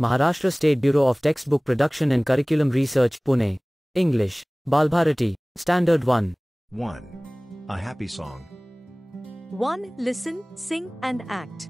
Maharashtra State Bureau of Textbook Production and Curriculum Research, Pune. English. Balbharati. Standard 1. 1. A happy song. 1. Listen, sing, and act.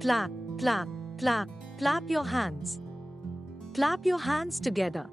Clap, clap, clap, clap your hands. Clap your hands together.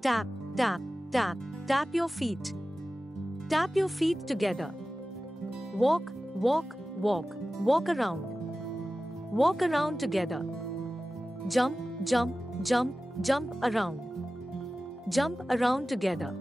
Tap, tap, tap, tap your feet. Tap your feet together. Walk, walk, walk, walk around. Walk around together. Jump, jump, jump, jump around. Jump around together.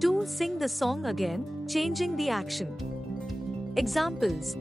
2. Sing the song again, changing the action. Examples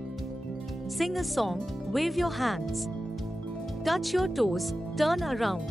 Sing a song, wave your hands. Touch your toes, turn around.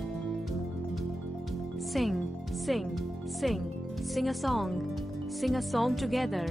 Sing, sing, sing, sing a song. Sing a song together.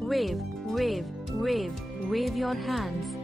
Wave, wave, wave, wave your hands.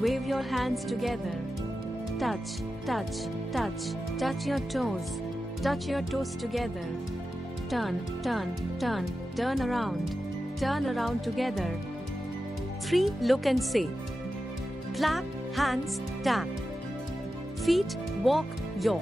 Wave your hands together. Touch, touch, touch, touch your toes. Touch your toes together. Turn, turn, turn, turn around. Turn around together. 3. Look and say. Clap, hands, tap. Feet, walk, yaw.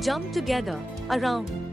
Jump together, around.